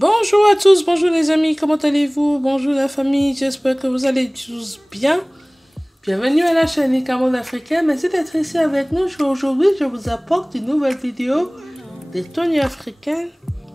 Bonjour à tous, bonjour les amis, comment allez-vous? Bonjour la famille, j'espère que vous allez tous bien. Bienvenue à la chaîne Les Cameroun Africains, merci d'être ici avec nous. Aujourd'hui, je vous apporte une nouvelle vidéo des tenues africaines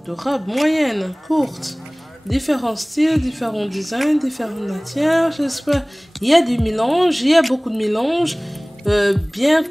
de robe moyenne, courte. Différents styles, différents designs, différentes matières, j'espère. Il y a du mélange, il y a beaucoup de mélange, euh, bien,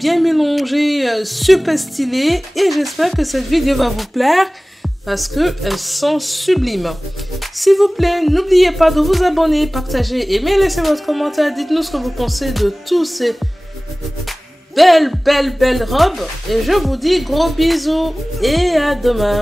bien mélangé, euh, super stylé. Et j'espère que cette vidéo va vous plaire parce qu'elles sont sublimes. S'il vous plaît, n'oubliez pas de vous abonner, partager, aimer, laisser votre commentaire. Dites-nous ce que vous pensez de tous ces belles, belles, belles robes. Et je vous dis gros bisous et à demain.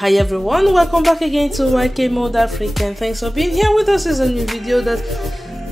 Hi everyone, welcome back again to YK Mode African. Thanks for being here with us. This is a new video that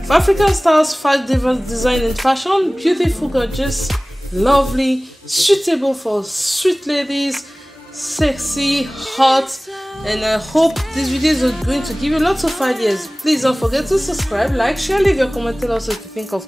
African styles, five different design and fashion. Beautiful, gorgeous, lovely, suitable for sweet ladies sexy, hot, and I hope this video is going to give you lots of ideas. Please don't forget to subscribe, like, share, leave your comment, tell us what you think of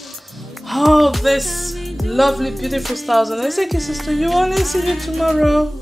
all this lovely, beautiful styles. And I say kisses to you all and see you tomorrow.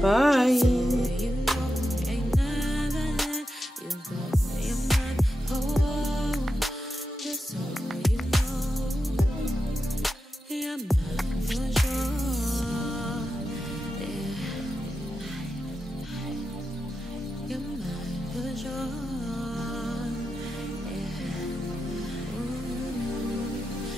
Bye.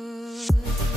good.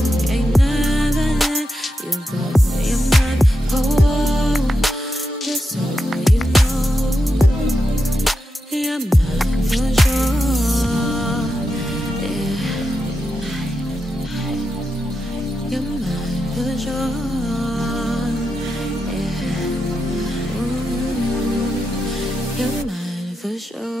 show.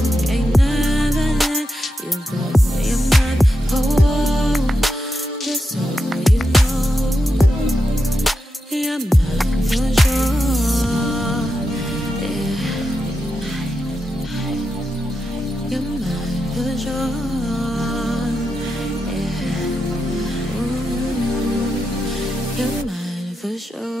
show.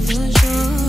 分手。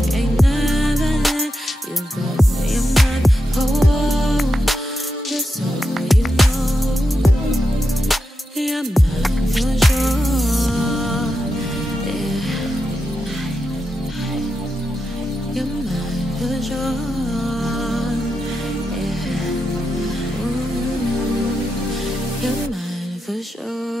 your mind for sure.